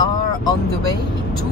are on the way to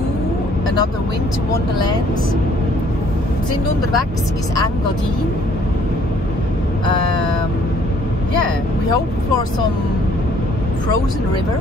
another winter wonderland. Sind unterwegs ins Engadin. Um, yeah, we hope for some frozen river,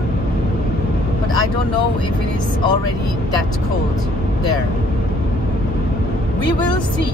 but I don't know if it is already that cold there. We will see.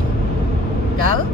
Gell?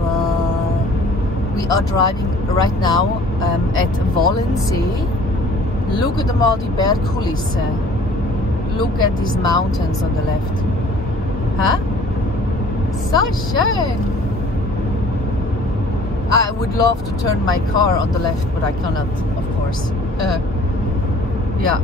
Uh, we are driving right now um, at Walensee. Look at mal die Bergkulisse. Look at these mountains on the left. Huh? So schön. I would love to turn my car on the left, but I cannot, of course. Uh, yeah.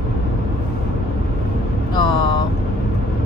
Oh,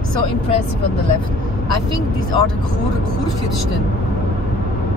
so impressive on the left. I think these are the Kur Churfirsten.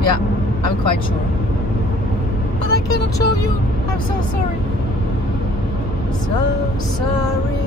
Yeah, I'm quite sure. I cannot show you. I'm so sorry. So sorry.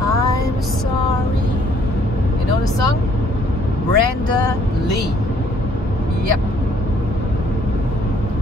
I'm sorry. You know the song? Brenda Lee. Yep.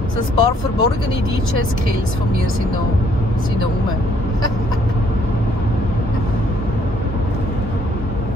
So ein paar verborgene DJ-Skills von mir sind noch, sind noch rum.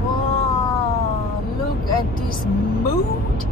wow, look at this mood.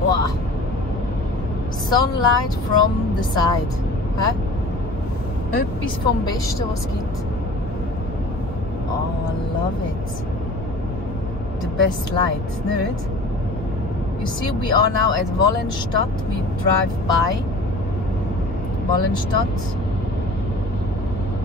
Wow. Sunlight from the side. Hä? Etwas vom Besten, was es gibt. Oh, I love it. The best light, nicht? You see, we are now at Walenstadt. We drive by Walenstadt.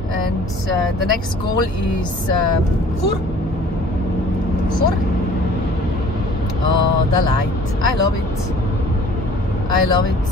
And uh, the next goal is um, Chur. Oh, the light. I love it. I love it.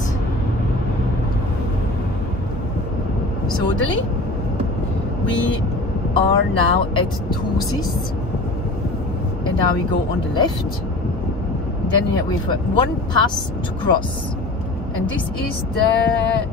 Sodeli. We are now at Thusis. And now we go on the left then we have one pass to cross and this is the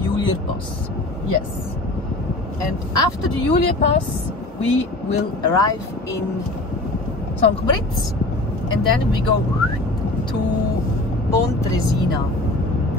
Julier Pass yes and after the Julier Pass we will arrive in St. Moritz and then we go to Pontresina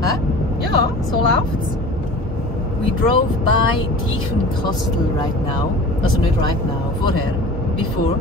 huh? ja, so läuft's we drove by Tiefenkastel right now also not right now, vorher, before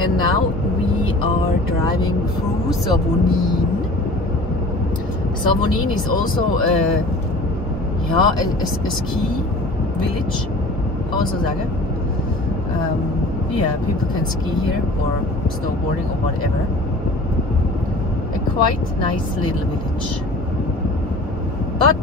and now we are driving through Savognin. Savognin is also a, ja, a, a, a ski village, also sagen. Um, yeah, people can ski here or snowboarding or whatever. Quite nice little village. But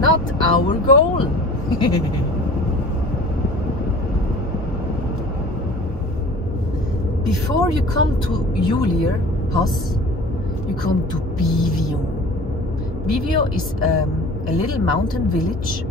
not our goal. before you come to Julier Pass, you come to Bivio. Bivio is um, a little mountain village,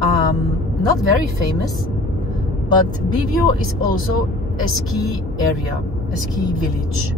um, not very famous, but Bivio is also a ski area, a ski village.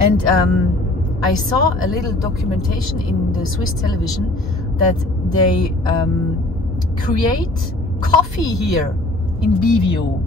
And um, I saw a little documentation in the Swiss television that they um, create coffee here in Bivio.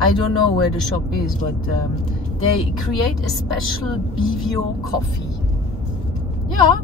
I don't know where the shop is, but um, they create a special Bivio coffee. Yeah,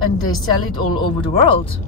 and they sell it all over the world.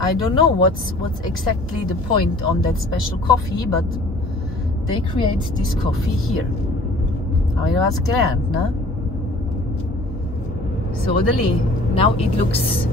I don't know what's what's exactly the point on that special coffee, but they create this coffee here. Habe ich was gelernt, ne? So, now it looks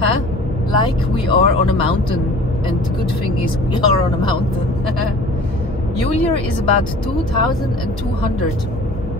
huh, like we are on a mountain. And the good thing is we are on a mountain. Julier is about 2,200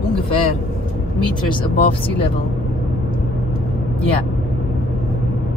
ungefähr meters above sea level. Yeah.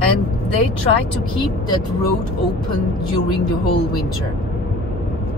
And they try to keep that road open during the whole winter.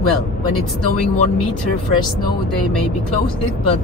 Well, when it's snowing one meter fresh snow, they maybe close it, but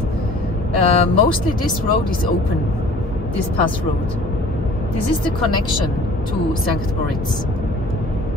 uh, mostly this road is open, this pass road. This is the connection to St. Moritz.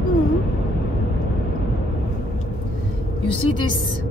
Mm. You see this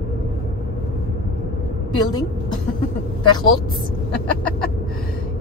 building? the Klotz?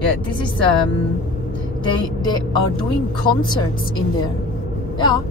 yeah, this is, um, they, they are doing concerts in there. Yeah.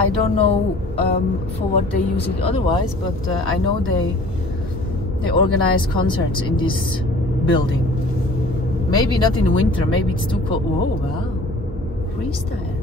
I don't know um, for what they use it otherwise, but uh, I know they they organize concerts in this building. Maybe not in winter. Maybe it's too cold. Oh wow, freestyle.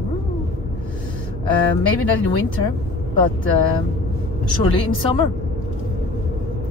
Uh, maybe not in winter, but um, surely in summer.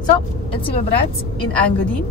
So, jetzt sind wir bereits in Engadine.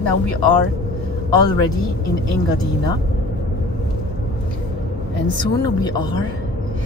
Now we are already in Engadina. And soon we are...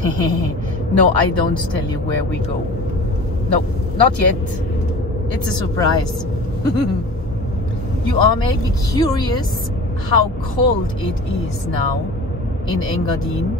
no, I don't tell you where we go. No, not yet. It's a surprise. you are maybe curious how cold it is now in Engadine.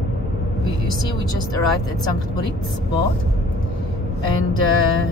You see, we just arrived at St. Moritz Bad and uh,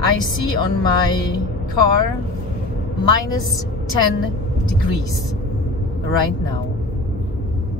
I see on my car minus 10 degrees right now.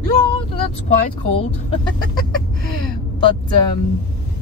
Yeah, that's quite cold. but um,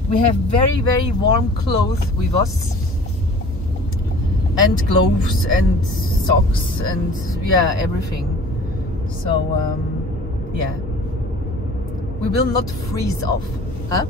we have very, very warm clothes with us and gloves and socks and yeah, everything. So um, yeah, we will not freeze off, huh?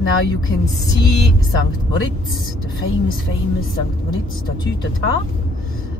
Now you can see St. Moritz, the famous, famous St. Moritz statue Tata.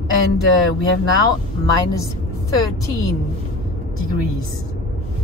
And uh, we have now minus 13 degrees.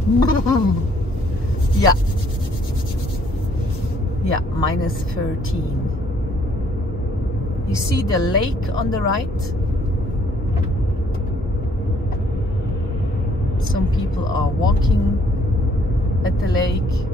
yeah. Yeah, minus 13. You see the lake on the right? Some people are walking at the lake.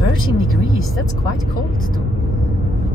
13 that's quite cold too.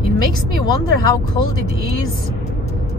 It makes me wonder how cold it is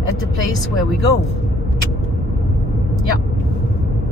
at the place where we go. Ja,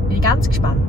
bin ganz gespannt.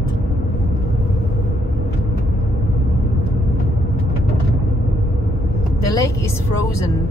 The lake is frozen,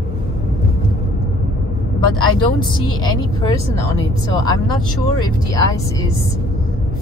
but I don't see any person on it, so I'm not sure if the ice is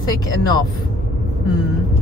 thick enough. Hmm.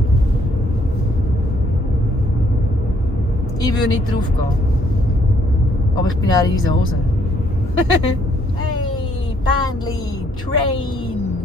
Ich will nicht drauf gehen. Aber ich bin auch in unseren Hosen. hey, Bandly, train.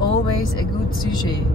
Always a good sujet.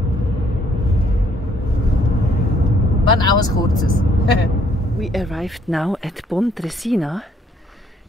Wann auch was Kurzes. we arrived now at Pontresina,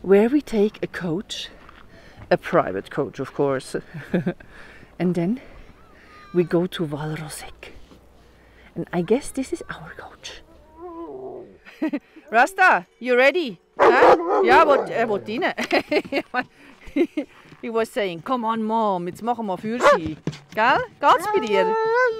where we take a coach, a private coach of course, and then we go to Val Valrosek. And I guess this is our coach. Rasta, you ready? Huh? Ja, wat, er will rein. He was saying, come on Mom, jetzt machen wir Führerschein. Gell? Geht's bei dir?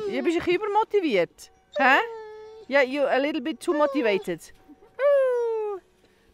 Du bist ein übermotiviert. Hä? Yeah, you're a little bit too motivated.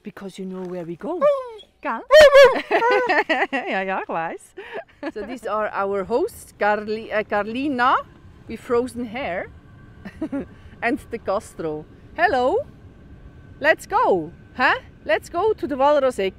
Because you know where we go. Gell? ja, ja, ich weiß. So these are our hosts, Carli uh, Carlina with frozen hair and the Castro. Hello! Let's go! Huh? Let's go to the Val Roseg.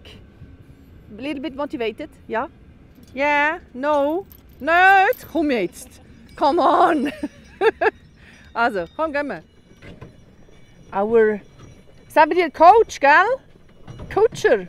A little bit motivated? yeah? Yeah? No? Nicht? Komm jetzt! Come on! also, komm, gehen wir. Our... Sagen wir dir Coach, gell? Coacher!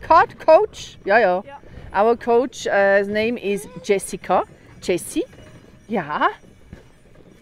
Card coach? Ja, ja. ja. Our coach, uh, his name is Jessica. Jessie. Ja.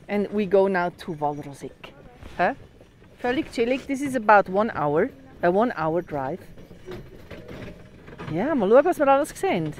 And we go now to Val Roseg. Huh? Völlig chillig. This is about one hour. A one hour drive. Ja, mal schauen, was wir alles sehen.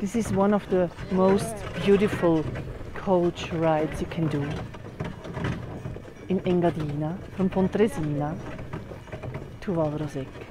This is one of the most beautiful coach rides you can do in Engadina, from Pontresina to Val Roseg.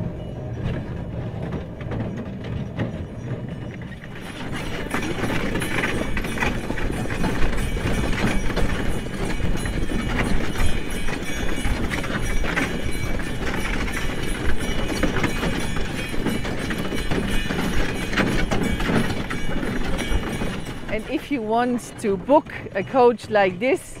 If you want to book a coach like this,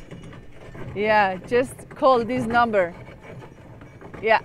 yeah, just call this number. Yeah.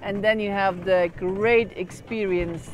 And then you have the great experience.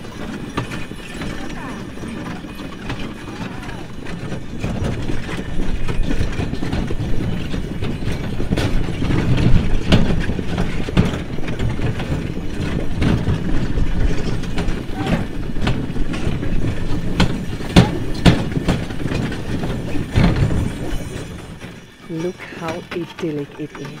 Look how idyllic it is.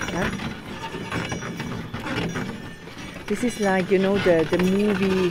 Huh? This is like, you know, the, the movie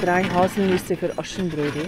Drei Haselnüsse für Aschenbrödel.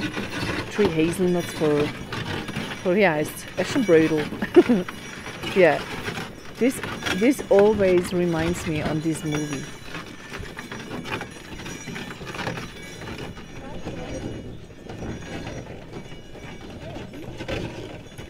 Three hazelnuts for, for wie heißt Aschenbrödel. yeah. This, this always reminds me on this movie.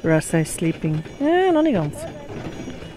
Rasa is sleeping. Eh, niet ganz.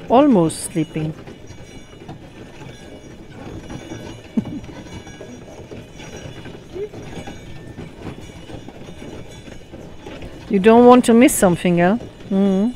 Almost sleeping. you don't want to miss something, eh? Mm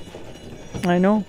I know.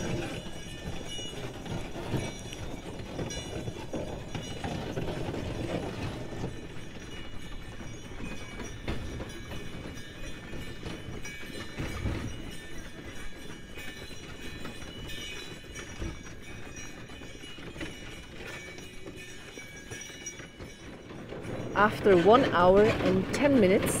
After one hour and 10 minutes,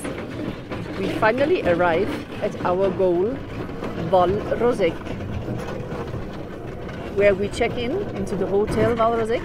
we finally arrive at our goal, Val Roseg, where we check in into the hotel Val Roseg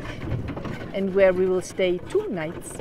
and where we will stay two nights.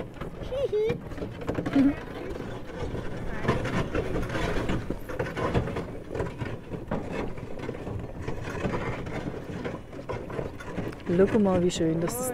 Look mal, wie schön dass?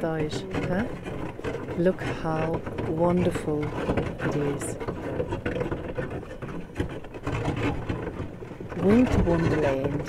Look how wonderful it is. Winter Wonderland.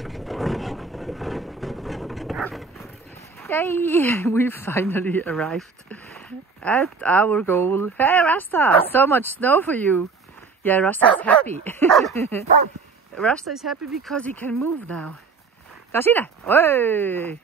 Yay! We finally arrived at our goal. Hey Rasta! So much snow for you! Yeah, Rasta is happy. Rasta is happy because he can move now. Hoi!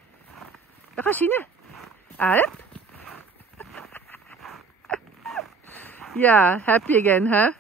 Ga zien! Alep! Ja, happy again, huh?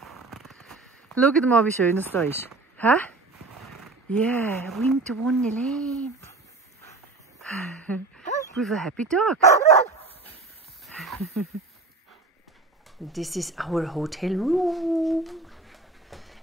Look at mal, wie schön das da ist. Hä? Yeah, Winter Wonderland. With a happy dog. this is our hotel room.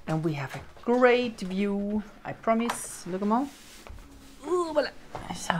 And we have a great view, I promise. Look mal. Uh, voilà. So.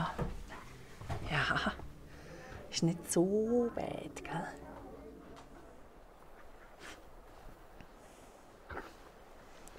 Ja. Ist nicht so bad, gell?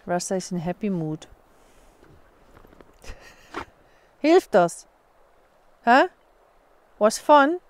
Rasta ist in happy mood. Hilft das? Hä? Was fun?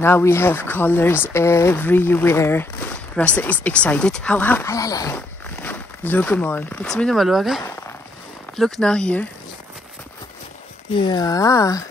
Now we have colors everywhere. Rasta is excited. How, how, halala. Look mal. Jetzt müssen wir mal schauen. Look now here. Yeah.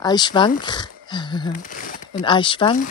Ein Schwank. Und ein Schwank.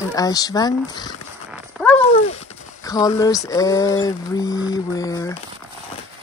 Und ein Schwank. Colors everywhere.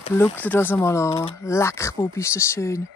Look dir das einmal an. Leck, Bob, ist das schön.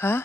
Hä?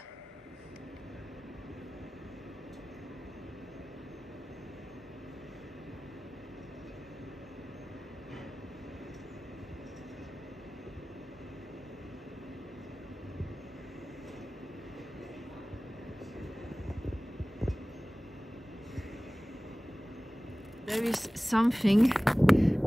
There is something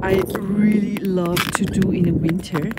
I really love to do in the winter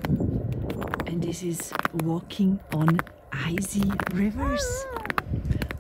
and this is walking on icy rivers,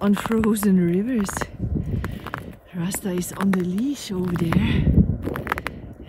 on frozen rivers. Rasta is on the leash over there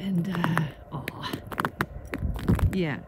And uh, oh, yeah,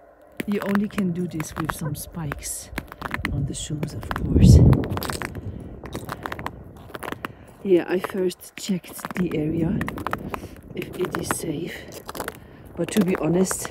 you only can do this with some spikes on the shoes, of course. Yeah, I first checked the area if it is safe. But to be honest,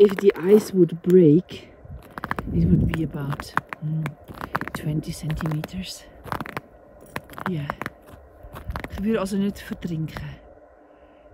if the ice would break, it would be about mm, 20 centimeters. Yeah. Gebeurt als we het verdrinken.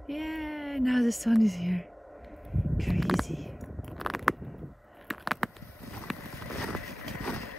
Yeah, now the sun is here. Crazy.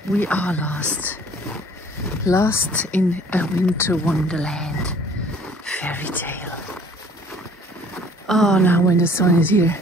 We are lost. Lost in a winter wonderland. Fairy tale. Oh, now when the sun is here,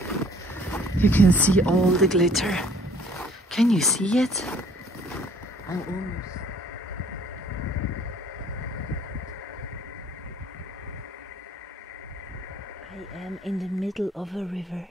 you can see all the glitter. Can you see it? almost. I am in the middle of a river.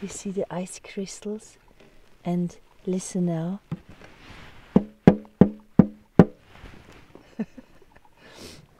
You see the ice crystals? And listen now.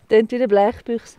Tönt wie eine Blechbüchse.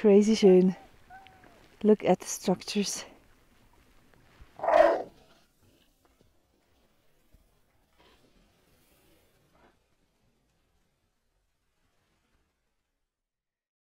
Crazy schön. Look at the structures.